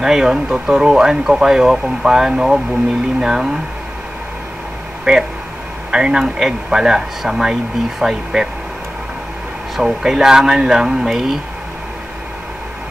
Ngayon, tuturuan ko kayo kung paano bumili ng pet or ng egg pala sa my DeFi pet. So, kailangan lang may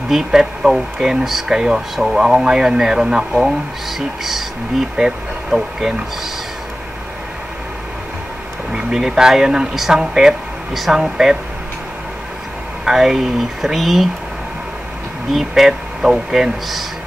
DPET tokens kayo. So, ako ngayon meron akong 6 DPET tokens. So, bibili tayo ng isang pet. Isang pet ay 3 DPET tokens.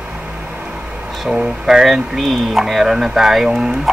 So, currently, meron na tayong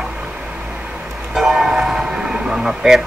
mga pet.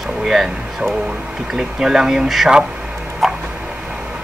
So, yan. So, kiklik nyo lang yung shop.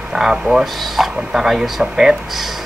Tapos, punta kayo sa pets.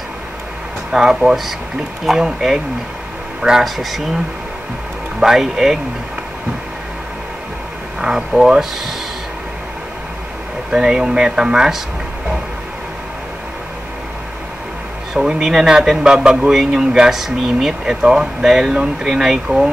Tapos, click nyo yung egg. Processing. Buy egg. Tapos, ito na yung MetaMask. So, hindi na natin babaguhin yung gas limit. Ito, dahil nung trinay kong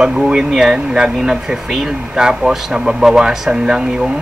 baguhin yan, laging nagfe-fail. Tapos, nababawasan lang yung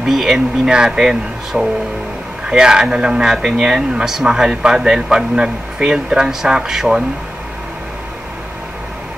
BNB natin. So, hayaan na lang natin yan. Mas mahal pa dahil pag nag-failed transaction,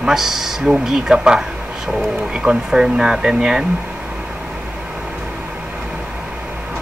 mas lugi ka pa. So, i-confirm natin yan.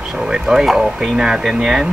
So, ito ay okay natin yan.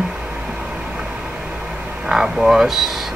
Tapos,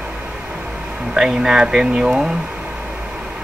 hintayin natin yung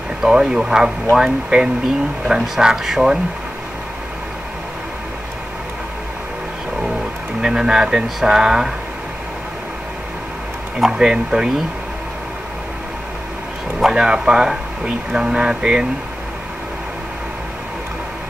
ito, you have one pending transaction. So, tingnan na natin sa inventory. So, wala pa. Wait lang natin.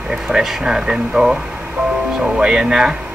Refresh natin to. So, ayan na.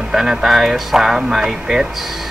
Punta na tayo sa my pets.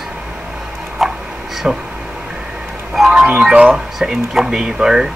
So dito sa incubator.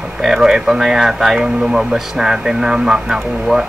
So pero ito na yata yung lumabas natin na nakuha.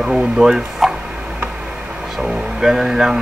Rudolph ganun lang.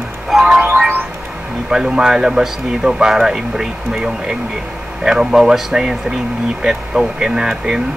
Hindi pa lumalabas dito para i-break mo yung egg eh. pero bawas na yung 3D pet token natin.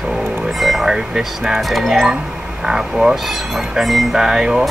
So ito harvest natin yan. Tapos magtanim tayo.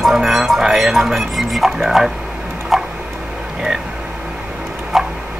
Ito na kaya naman ingit lahat. Yan.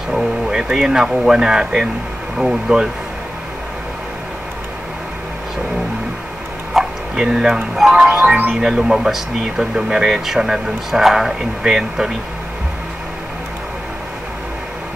So ito yung nakuha natin Rudolph yun lang. So hindi na lumabas dito. Dumiretso na dun sa inventory.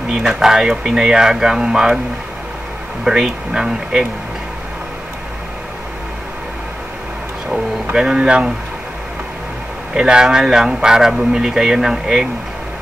Hindi na tayo pinayagang mag break ng egg. So ganun lang. Kailangan lang para bumili kayo ng egg.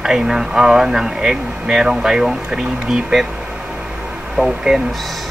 Ay ng, oh, ng egg. Meron kayong 3D pet tokens